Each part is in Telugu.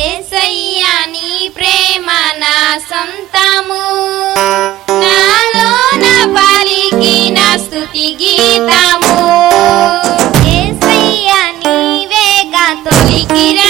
ఏసయ్యా నీ ప్రేమ నా సొంతము. నాలో నా పలికిన స్థుతి గీతము. ఏసయ్యా నీవేగా తొలికిరా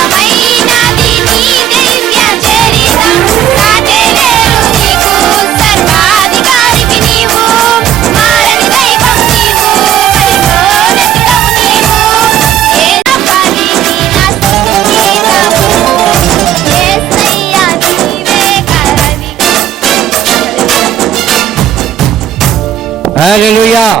Hallelujah.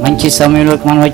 Manchi Samuel Lukman